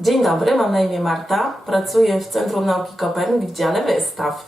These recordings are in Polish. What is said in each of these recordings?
Dzień dobry, mam na imię Marta. Pracuję w Centrum Nauki Kopernik w dziale wystaw.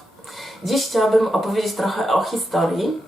Dziś chciałabym opowiedzieć trochę o historii.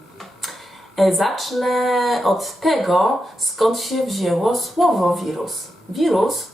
E, Zacznę od tego, skąd się wzięło słowo wirus. Wirus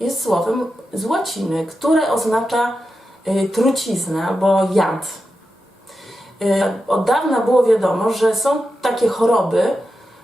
jest słowem z łaciny, które oznacza y, truciznę albo jad. Y, Od dawna było wiadomo, że są takie choroby,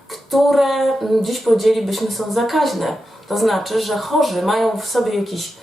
które dziś powiedzielibyśmy są zakaźne. To znaczy, że chorzy mają w sobie jakiś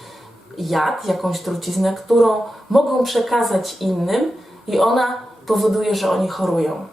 jad, jakąś truciznę, którą mogą przekazać innym i ona powoduje, że oni chorują.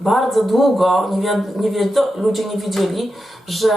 Bardzo długo nie wiad- nie wiado- ludzie nie wiedzieli, że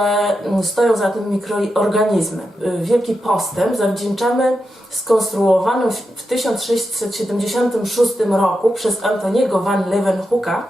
mm, stoją za tym mikroorganizmy. Y, Wielki postęp zawdzięczamy skonstruowanym w w 1676 roku przez Antoniego van Leeuwenhoeka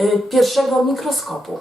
y, pierwszego mikroskopu.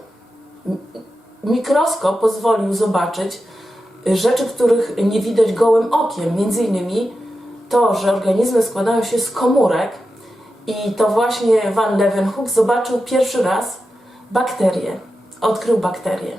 Mikroskop pozwolił zobaczyć y, rzeczy, których nie widać gołym okiem. Między innymi to, że organizmy składają się z komórek i to właśnie Van Leeuwenhoek zobaczył pierwszy raz bakterie. Odkrył bakterie.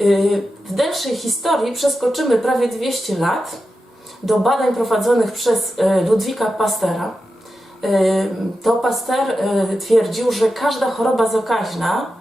Y, W dalszej historii przeskoczymy prawie 200 lat do badań prowadzonych przez y, Ludwika Pastera. To Pasteur twierdził, że każda choroba zakaźna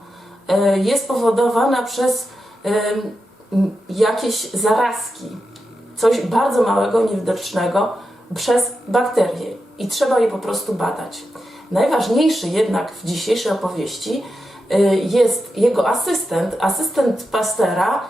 jest powodowana przez m, jakieś zarazki, coś bardzo małego, niewidocznego przez bakterie i trzeba je po prostu badać. Najważniejszy jednak w dzisiejszej opowieści y, jest jego asystent, asystent Pastera,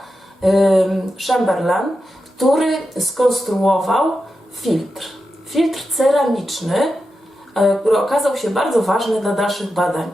Chamberlain, który skonstruował filtr. Filtr ceramiczny, który okazał się bardzo ważny dla dalszych badań.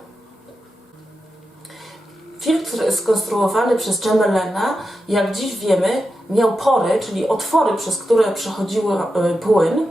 Filtr skonstruowany przez Chamberlaina, jak dziś wiemy, miał pory, czyli otwory, przez które przechodził y, płyn, y,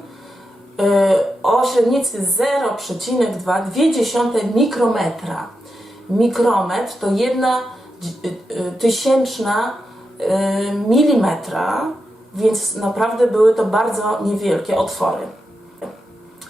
o średnicy 0,2 mikrometra. Mikrometr to jedna y, tysięczna milimetra, więc naprawdę były to bardzo niewielkie otwory.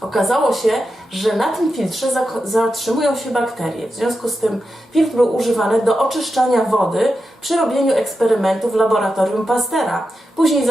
Okazało się, że na tym filtrze zatrzymują się bakterie. W związku z tym filtr był używany do oczyszczania wody przy robieniu eksperymentów w laboratorium Pastera. Później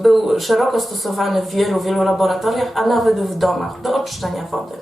był szeroko stosowany w wielu, wielu laboratoriach, a nawet w domach do oczyszczania wody.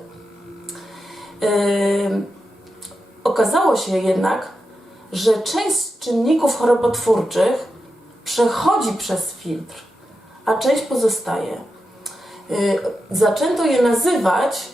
Okazało się jednak, że część czynników chorobotwórczych przechodzi przez filtr, a część pozostaje. Y, zaczęto je nazywać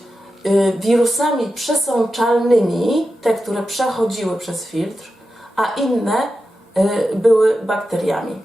y, wirusami przesączalnymi, te, które przechodziły przez filtr, a inne y, były bakteriami.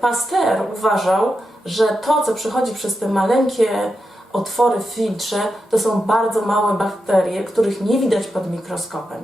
Pasteur uważał, że to, co przechodzi przez te maleńkie otwory w filtrze, to są bardzo małe bakterie, których nie widać pod mikroskopem.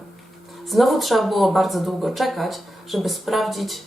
Znowu trzeba było bardzo długo czekać, żeby sprawdzić,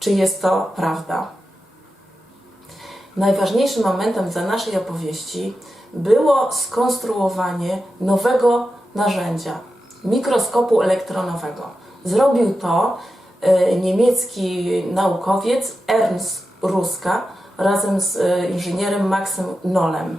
czy jest to prawda. Najważniejszym momentem dla naszej opowieści było skonstruowanie nowego narzędzia mikroskopu elektronowego. Zrobił to e, niemiecki naukowiec Ernst Ruska razem z e, inżynierem Maxem Nollem.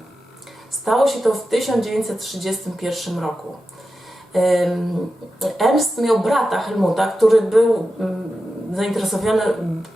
Stało się to w 1931 roku. Ernst miał brata Helmuta, który był zainteresowany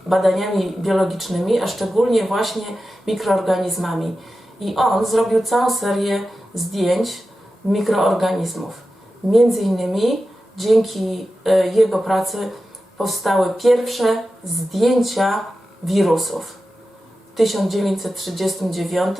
badaniami biologicznymi, a szczególnie właśnie mikroorganizmami. I on zrobił całą serię zdjęć mikroorganizmów. Między innymi dzięki e, jego pracy powstały pierwsze zdjęcia wirusów. W 1939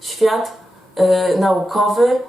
świat e, naukowy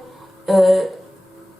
e,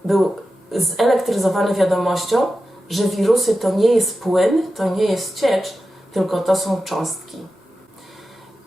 był zelektryzowany wiadomością, że wirusy to nie jest płyn, to nie jest ciecz, tylko to są cząstki.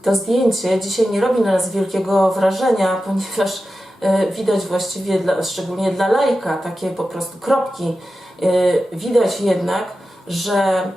To zdjęcie dzisiaj nie robi na nas wielkiego wrażenia, ponieważ e, widać właściwie, dla, szczególnie dla lajka, takie po prostu kropki. E, Widać jednak, że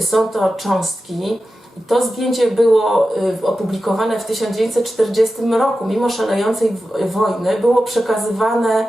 są to cząstki. To zdjęcie było e, opublikowane w 1940 roku. Mimo szalejącej wojny było przekazywane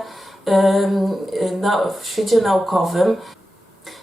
w świecie naukowym.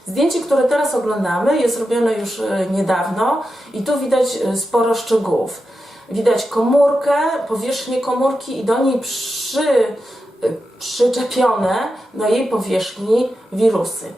Zdjęcie, które teraz oglądamy, jest robione już e, niedawno i tu widać e, sporo szczegółów. Widać komórkę, powierzchnię komórki i do niej przy, e, przyczepione na jej powierzchni wirusy.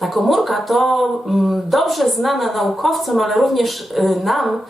Ta komórka to mm, dobrze znana naukowcom, ale również nam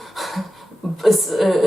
z,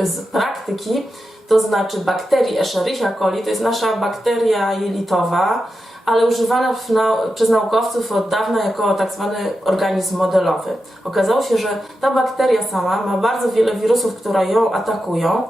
z praktyki, to znaczy bakterii Escherichia coli, to jest nasza bakteria jelitowa, ale używana nau przez naukowców od dawna jako tak zwany organizm modelowy. Okazało się, że ta bakteria sama ma bardzo wiele wirusów, które ją atakują.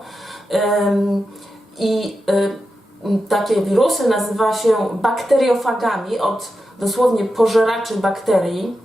I takie wirusy nazywa się bakteriofagami, od dosłownie pożeraczy bakterii.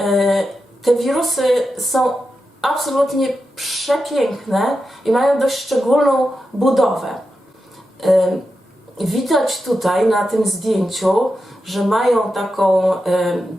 Y, te wirusy są absolutnie przepiękne i mają dość szczególną budowę. Widać tutaj na tym zdjęciu, że mają taką, y,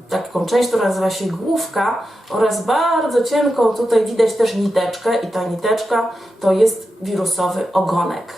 taką część, która nazywa się główka oraz bardzo cienką, tutaj widać też niteczkę i ta niteczka to jest wirusowy ogonek.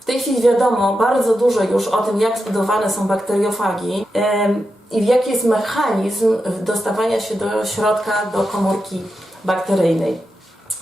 W tej chwili wiadomo bardzo dużo już o tym, jak zbudowane są bakteriofagi em, i jaki jest mechanizm dostawania się do środka, do komórki bakteryjnej.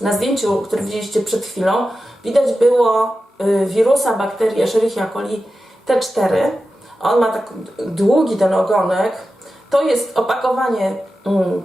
Na zdjęciu, które widzieliście przed chwilą, widać było wirusa bakterii Escherichia coli T4. On ma tak długi ten ogonek. To jest opakowanie mm.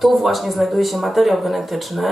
Tu właśnie znajduje się materiał genetyczny.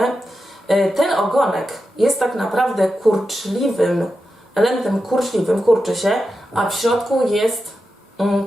Y, Ten ogonek jest tak naprawdę kurczliwym, elementem kurczliwym, kurczy się, a w środku jest mm,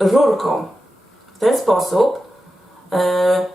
rurką. W ten sposób e,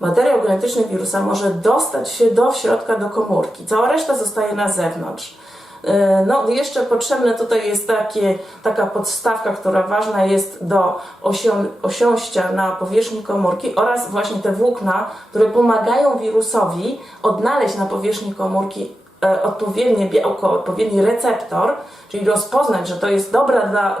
materiał genetyczny wirusa może dostać się do środka, do komórki. Cała reszta zostaje na zewnątrz. E, No, jeszcze potrzebne tutaj jest takie, taka podstawka, która ważna jest do osią, osiąścia na powierzchni komórki oraz właśnie te włókna, które pomagają wirusowi odnaleźć na powierzchni komórki e, odpowiednie białko, odpowiedni receptor, czyli rozpoznać, że to jest dobra dla,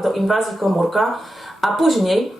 do inwazji komórka, a później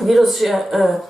wirus się e,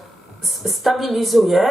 stabilizuje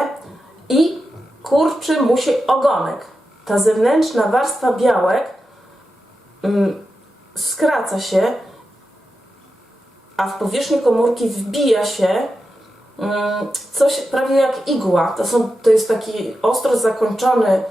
i kurczy mu się ogonek. Ta zewnętrzna warstwa białek mm, skraca się, a w powierzchni komórki wbija się mm, coś prawie jak igła. To, są, to jest taki ostro zakończony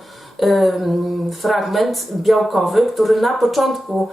fragment białkowy, który na początku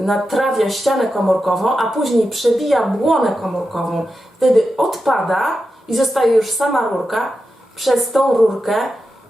natrawia ścianę komórkową, a później przebija błonę komórkową. Wtedy odpada i zostaje już sama rurka. Przez tą rurkę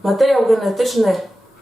materiał genetyczny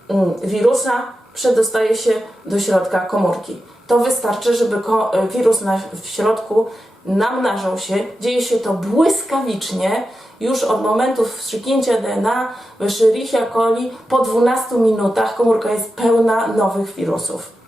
mm, wirusa przedostaje się do środka komórki. To wystarczy, żeby e, wirus na, w środku namnażał się. Dzieje się to błyskawicznie. Już od momentu wstrzyknięcia DNA Escherichia coli po 12 minutach komórka jest pełna nowych wirusów.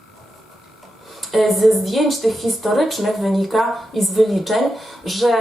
E, Ze zdjęć tych historycznych wynika i z wyliczeń, że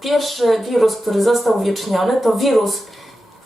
pierwszy wirus, który został uwieczniony, to wirus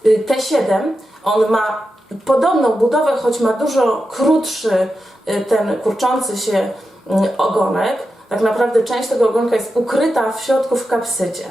y, T7. On ma podobną budowę, choć ma dużo krótszy y, ten kurczący się y, ogonek. Tak naprawdę część tego ogonka jest ukryta w środku w kapsycie.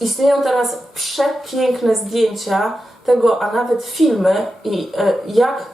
Istnieją teraz przepiękne zdjęcia tego, a nawet filmy, i jak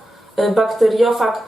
bakteriofag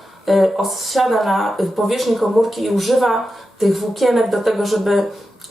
osiada na y, powierzchni komórki i używa tych włókienek do tego, żeby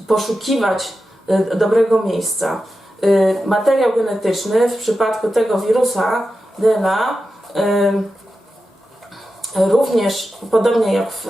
poszukiwać y, dobrego miejsca. Y, Materiał genetyczny w przypadku tego wirusa DNA y, również podobnie jak w,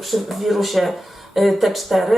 przy wirusie y, T4,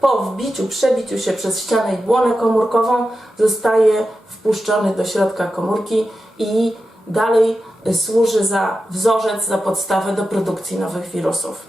po wbiciu, przebiciu się przez ścianę i błonę komórkową zostaje wpuszczony do środka komórki i dalej y, służy za wzorzec, za podstawę do produkcji nowych wirusów.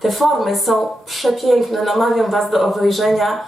Te formy są przepiękne. Namawiam Was do obejrzenia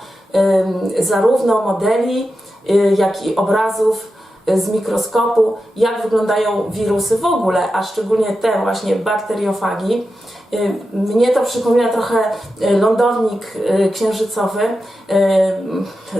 zarówno modeli, y, jak i obrazów z mikroskopu, jak wyglądają wirusy w ogóle, a szczególnie te właśnie bakteriofagi. Y, Mnie to przypomina trochę y, lądownik y, księżycowy.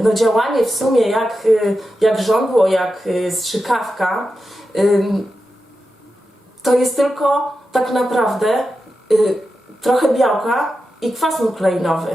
No działanie w sumie jak, jak żądło, jak strzykawka. To jest tylko tak naprawdę trochę białka i kwas nukleinowy.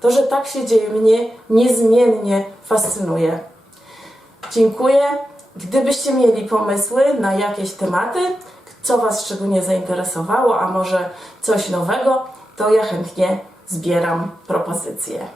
To, że tak się dzieje, mnie niezmiennie fascynuje. Dziękuję. Gdybyście mieli pomysły na jakieś tematy, co Was szczególnie zainteresowało, a może coś nowego, to ja chętnie zbieram propozycje.